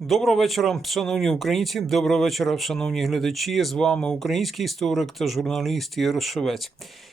Доброго вечора, шановні українці. Доброго вечора, шановні глядачі. З вами український історик та журналіст Ігор Шевець.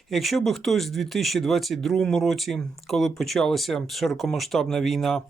Якщо би хтось у 2022 році, коли почалася широкомасштабна війна,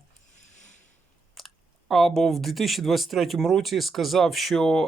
або в 2023 році сказав, що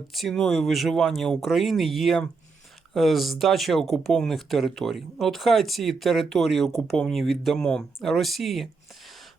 е, ціною виживання України є е, здача окупованих територій. От хай ці території окуповані віддамо Росії.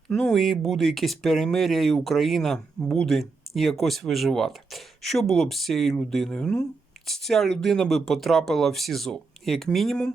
Ну і буде якесь перемир'я, і Україна буде якось виживати. Що було б з цією людиною? Ну, ця людина би потрапила в СІЗО, як мінімум.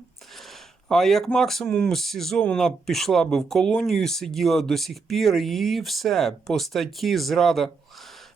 А як максимум з СІЗО вона пішла би в колонію, сиділа до сих пір, і все. По статті зрада,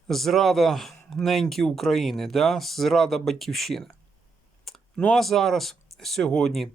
зрада неньки України, да? зрада Батьківщини. Ну а зараз, сьогодні,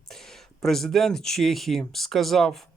президент Чехії сказав,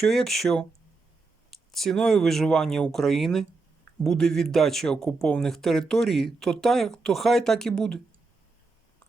що якщо ціною виживання України буде віддача окупованих територій, то, так, то хай так і буде.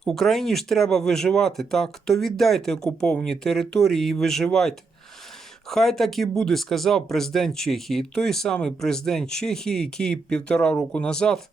Україні ж треба виживати, так? То віддайте окуповані території і виживайте. Хай так і буде, сказав президент Чехії. Той самий президент Чехії, який півтора року назад,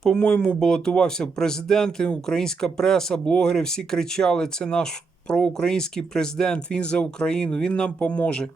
по-моєму, балотувався в президенти, українська преса, блогери всі кричали: це наш проукраїнський президент, він за Україну, він нам поможе.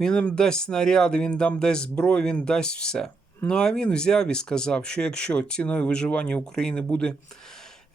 Він нам дасть снаряди, він нам дасть зброю, він дасть все. Ну а він взяв і сказав, що якщо ціною виживання України буде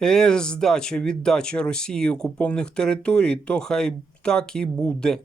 е, здача, віддача Росії окупованих територій, то хай так і буде.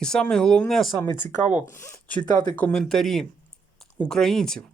І саме головне, саме цікаво читати коментарі українців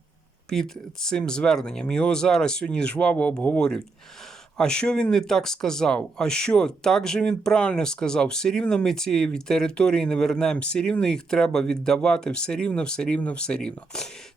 під цим зверненням. Його зараз сьогодні жваво обговорюють. А що він не так сказав? А що так же він правильно сказав? Все рівно ми цієї території не вернемо, все рівно їх треба віддавати, все рівно, все рівно, все рівно.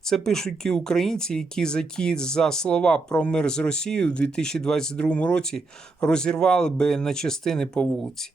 Це пишуть ті українці, які за ті за слова про мир з Росією в 2022 році розірвали би на частини по вулиці.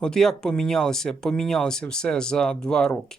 От як помінялося, помінялося все за два роки.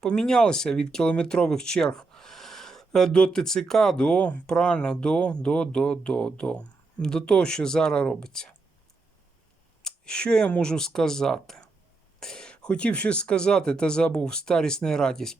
Помінялося від кілометрових черг е, до ТЦК до правильно, до, до, до, до, до до того, що зараз робиться. Що я можу сказати? Хотів щось сказати, та забув старість не радість.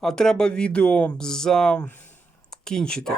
А треба відео закінчити.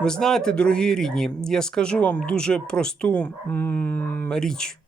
Ви знаєте, дорогі рідні, я скажу вам дуже просту м- річ.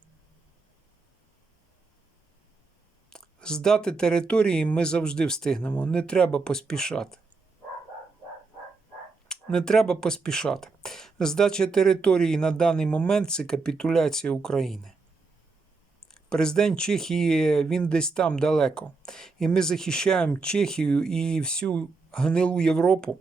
Здати території ми завжди встигнемо. Не треба поспішати. Не треба поспішати. Здача території на даний момент це капітуляція України. Президент Чехії він десь там далеко. І ми захищаємо Чехію і всю гнилу Європу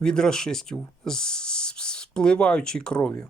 від расистів, спливаючи кров'ю.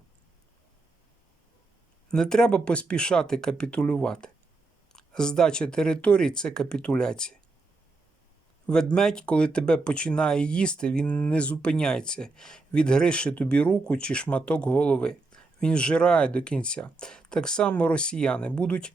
Не треба поспішати капітулювати. Здача територій це капітуляція. Ведмедь, коли тебе починає їсти, він не зупиняється, відгрише тобі руку чи шматок голови. Він зжирає до кінця. Так само росіяни будуть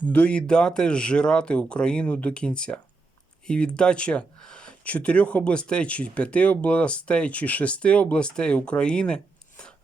доїдати, зжирати Україну до кінця. І віддача чотирьох областей, чи п'яти областей, чи шести областей України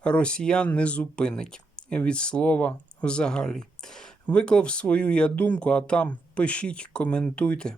росіян не зупинить від слова взагалі. Виклав свою я думку, а там пишіть, коментуйте.